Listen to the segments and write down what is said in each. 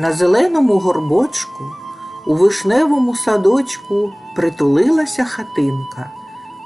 На зеленому горбочку у вишневому садочку притулилася хатинка,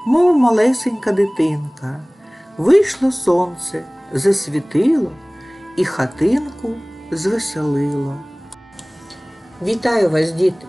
мов малесенька дитинка. Вийшло сонце, засвітило і хатинку звеселило. Вітаю вас, діти!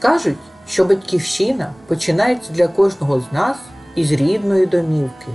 Кажуть, що батьківщина починається для кожного з нас із рідної домівки,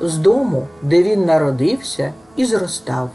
з дому, де він народився і зростав.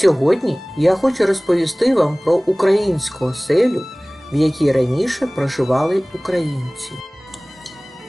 Сьогодні я хочу розповісти вам про українську оселю, в якій раніше проживали українці.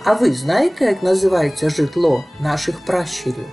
А ви знаєте, як називається житло наших пращурів?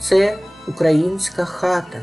Це українська хата.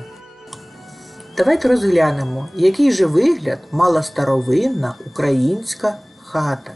Давайте розглянемо, який же вигляд мала старовинна українська хата.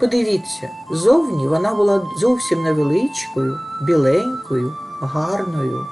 Подивіться, зовні вона була зовсім невеличкою, біленькою, гарною.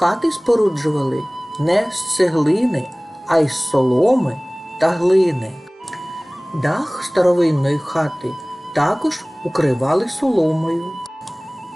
Хати споруджували не з цеглини, а й з соломи та глини. Дах старовинної хати також укривали соломою.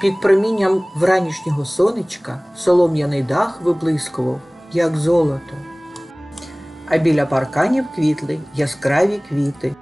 Під промінням вранішнього сонечка солом'яний дах виблискував, як золото. А біля парканів квітли яскраві квіти.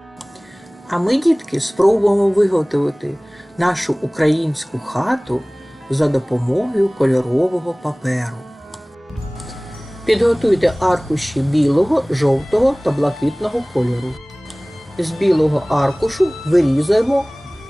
А ми, дітки, спробуємо виготовити нашу українську хату за допомогою кольорового паперу. Підготуйте аркуші білого, жовтого та блакитного кольору. З білого аркушу вирізаємо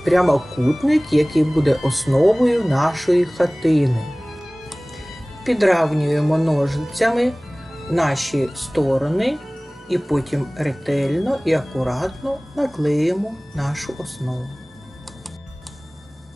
прямокутник, який буде основою нашої хатини. Підравнюємо ножицями наші сторони і потім ретельно і акуратно наклеїмо нашу основу.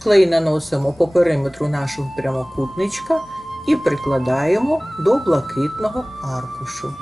Клей наносимо по периметру нашого прямокутничка і прикладаємо до блакитного аркушу.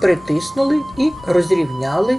Притиснули і розрівняли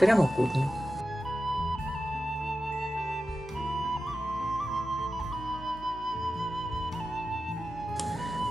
прямокутник.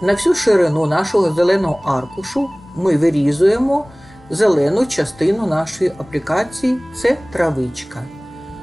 На всю ширину нашого зеленого аркушу ми вирізуємо зелену частину нашої аплікації це травичка.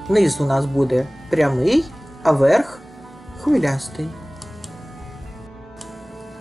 Низ у нас буде прямий, а верх хвилястий.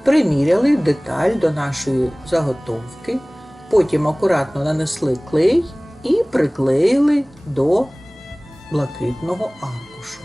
Приміряли деталь до нашої заготовки, потім акуратно нанесли клей і приклеїли до блакитного аркушу.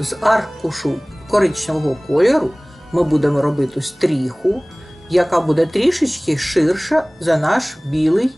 З аркушу коричневого кольору ми будемо робити стріху, яка буде трішечки ширша за наш білий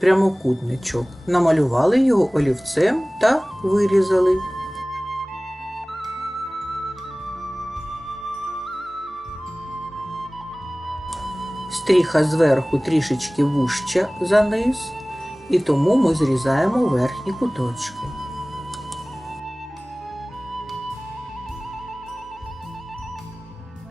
прямокутничок. Намалювали його олівцем та вирізали. Стріха зверху трішечки вужча за низ, і тому ми зрізаємо верхні куточки.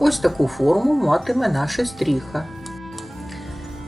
Ось таку форму матиме наша стріха.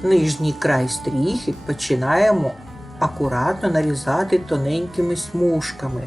Нижній край стріхи починаємо акуратно нарізати тоненькими смужками.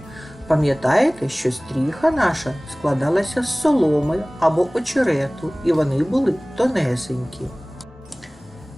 Пам'ятаєте, що стріха наша складалася з соломи або очерету, і вони були тонесенькі.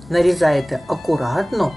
Нарізайте акуратно,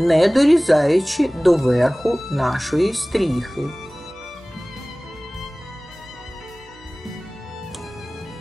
не дорізаючи до верху нашої стріхи.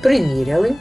Приміряли.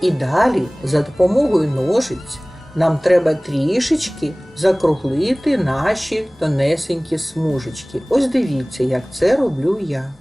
І далі, за допомогою ножиць, нам треба трішечки закруглити наші тонесенькі смужечки. Ось дивіться, як це роблю я.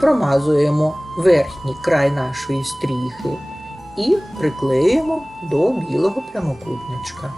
Промазуємо верхній край нашої стріхи і приклеїмо до білого прямокутничка.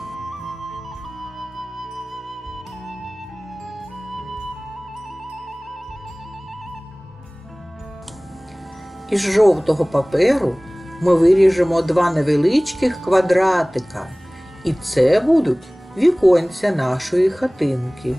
Із жовтого паперу ми виріжемо два невеличких квадратика. І це будуть віконця нашої хатинки.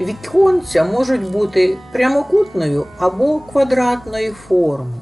Віконця можуть бути прямокутною або квадратної форми.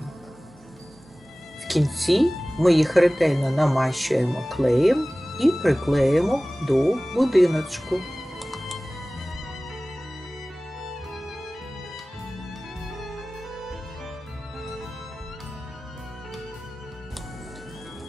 В кінці ми їх ретельно намащуємо клеєм і приклеїмо до будиночку.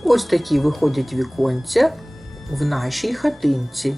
Ось такі виходять віконця в нашій хатинці.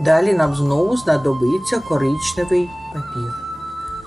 Далі нам знову знадобиться коричневий папір.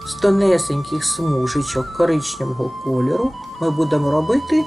З тонесеньких смужечок коричневого кольору ми будемо робити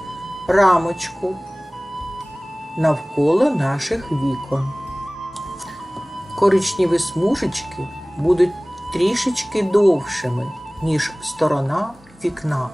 рамочку навколо наших вікон. Коричневі смужечки будуть трішечки довшими, ніж сторона вікна.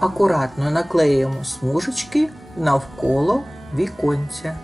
Акуратно наклеїмо смужечки навколо віконця.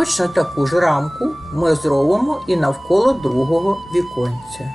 Точно таку ж рамку ми зробимо і навколо другого віконця.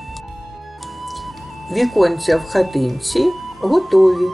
Віконця в хатинці готові.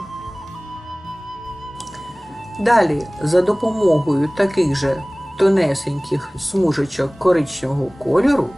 Далі за допомогою таких же тонесеньких смужечок коричневого кольору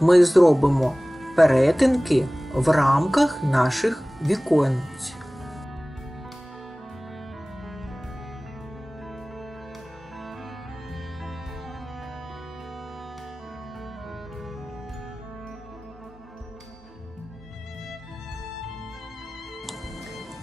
ми зробимо перетинки в рамках наших віконець.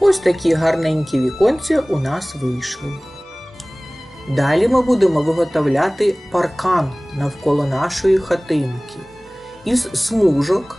Ось такі гарненькі віконці у нас вийшли. Далі ми будемо виготовляти паркан навколо нашої хатинки із смужок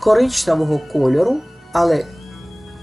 коричневого кольору, але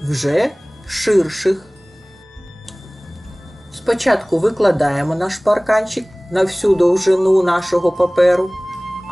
вже ширших. Спочатку викладаємо наш парканчик на всю довжину нашого паперу,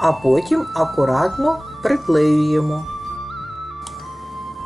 а потім акуратно приклеюємо.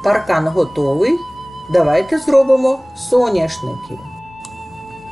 Паркан готовий. Давайте зробимо соняшники.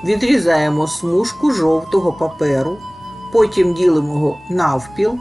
Відрізаємо смужку жовтого паперу, потім ділимо його навпіл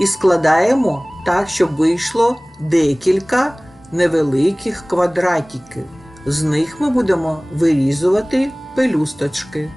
і складаємо так, щоб вийшло декілька невеликих квадратиків. З них ми будемо вирізувати пелюсточки.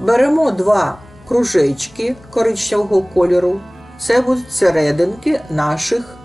Беремо два кружечки коричневого кольору. Це будуть серединки наших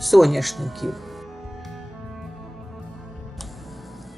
соняшників.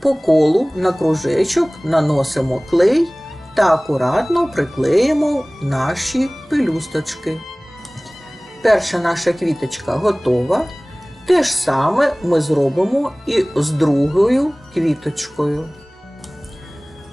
По колу на кружечок наносимо клей та акуратно приклеїмо наші пелюсточки. Перша наша квіточка готова. Те ж саме ми зробимо і з другою квіточкою.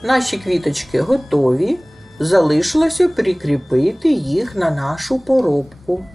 Наші квіточки готові. Залишилося прикріпити їх на нашу поробку.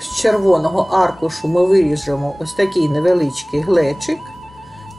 З червоного аркушу ми виріжемо ось такий невеличкий глечик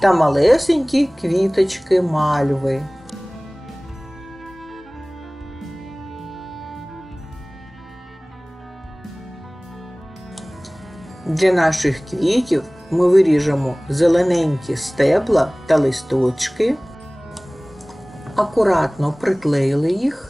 та малесенькі квіточки мальви. Для наших квітів ми виріжемо зелененькі стебла та листочки, акуратно приклеїли їх,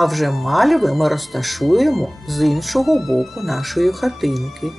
а вже мальви ми розташуємо з іншого боку нашої хатинки.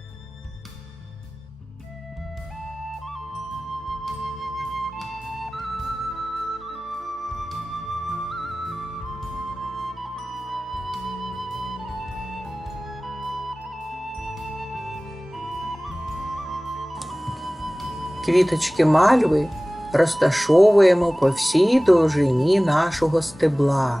Квіточки мальви розташовуємо по всій довжині нашого стебла.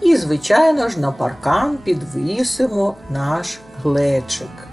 І, звичайно ж, на паркан підвісимо наш глечик.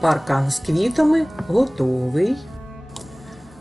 Паркан з квітами готовий.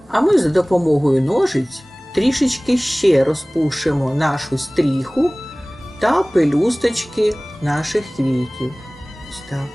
А ми за допомогою ножиць трішечки ще розпушимо нашу стріху та пелюсточки наших квітів. Ось так.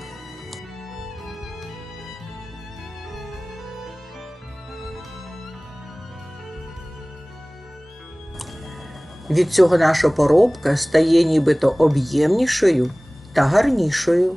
Від цього наша поробка стає нібито об'ємнішою та гарнішою.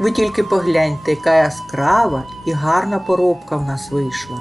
Ви тільки погляньте, яка яскрава і гарна поробка в нас вийшла.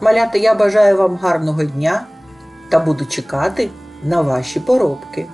Малята, я бажаю вам гарного дня та буду чекати на ваші поробки.